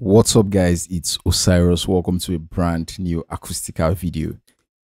What's up guys, it's Osirus. Welcome to a brand new Acoustica video.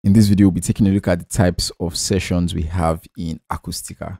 In this video, we'll be taking a look at the types of sessions we have in Acoustica.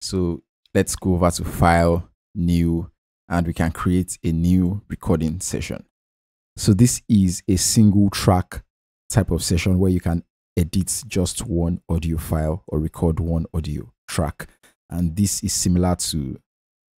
So let's go over to File, New, and we can create a new recording session. So this is a single track type of session where you can edit just one audio file or record one audio track. And this is similar to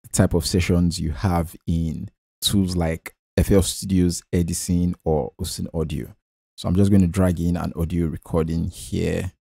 the type of sessions you have in tools like FL Studios Edison or Ocenaudio. So I'm just going to drag in an audio recording here.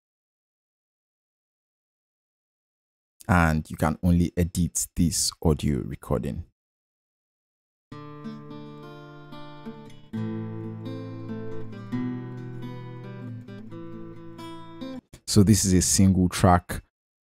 And you can only edit this audio recording. So this is a single track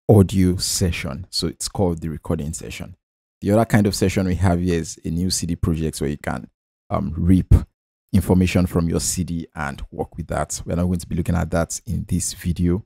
audio session. So it's called the recording session. The other kind of session we have here is a new CD project where you can um, reap information from your CD and work with that. We're not going to be looking at that in this video.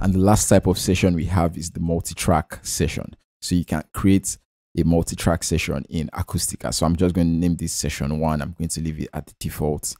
And the last type of session we have is the multi-track session. So you can create a multi-track session in Acoustica. So I'm just going to name this session one. I'm going to leave it at the default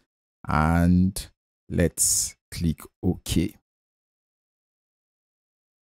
and let's click OK.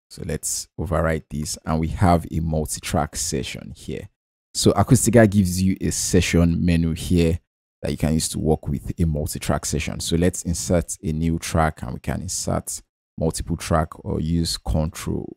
So let's overwrite this and we have a multi-track session here. So Acoustica gives you a session menu here that you can use to work with a multi-track session. So let's insert a new track and we can insert multiple track or use Control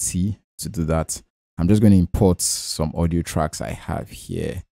T to do that. I'm just going to import some audio tracks I have here.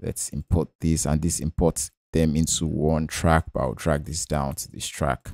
Let's import this and this imports them into one track, but I'll drag this down to this track.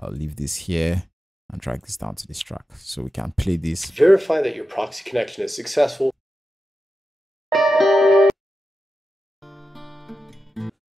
I'll leave this here and drag this down to this track so we can play this. Verify that your proxy connection is successful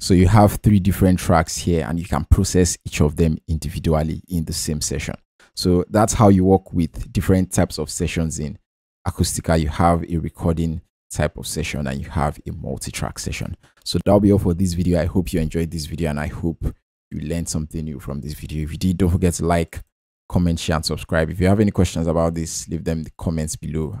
So you have three different tracks here and you can process each of them individually in the same session. So that's how you work with different types of sessions in Acoustica. You have a recording type of session and you have a multi-track session. So that'll be all for this video. I hope you enjoyed this video and I hope you learned something new from this video. If you did, don't forget to like, comment, share, and subscribe. If you have any questions about this, leave them in the comments below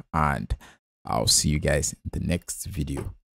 and I'll see you guys in the next video.